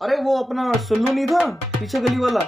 अरे वो अपना सुल्लू नहीं था, पीछे गली वाला।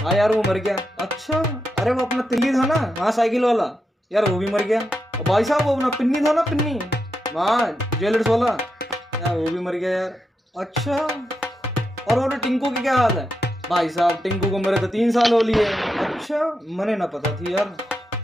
हाँ यार, वो मर गया। अच्छा अरे वो अपना तिल्ली था ना हाँ साइकिल वाला। यार, वो भी मर गया। और भाई साहब, वो अपना पिन्नी था ना, पिन्नी? हाँ ज्वेलर्स वाला। यार वो भी मर गया यार। अच्छा और वो टिंकू की क्या हाल है? भाई साहब, टिंकू को मरे तो तीन साल हो लिए। अच्छा मने ना पता थी यार।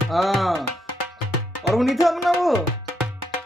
हाँ और वो नहीं था अपना वो?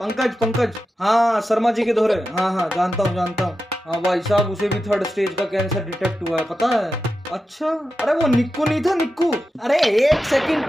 पंकज पंकज। हाँ शर्मा जी के दोहरे। हाँ हाँ जानता हूँ जानता हूँ। हाँ भाई साहब, उसे भी थर्ड स्टेज का कैंसर डिटेक्ट हुआ है, पता है? अच्छा अरे वो निक्कू नहीं था, निक्कू। अरे एक सेकंड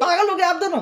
पागल हो गए आप दोनों।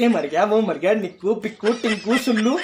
ये मर गया, वो मर गया, निक्कू, पिक्कू, टिंकू सुल्लू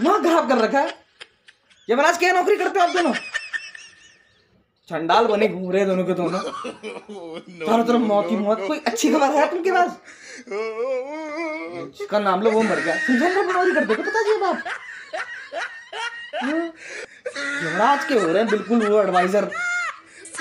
वहाँ खराब कर रखा है। ये बनाज क्या नौकरी करते हो आप दोनों? चंडाल बने घूम रहे दोनों के दोनों। चारों तरफ़ मौत ही मौत। कोई अच्छी खबर है तुमके पास? जिसका नाम लो, वो मर गया। सुनसान का नौकरी करते हो, पता जी बात? युवराज के हो रहे हैं बिल्कुल वो एडवाइजर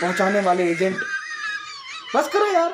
पहुँचाने वाले एजेंट बस करो यार।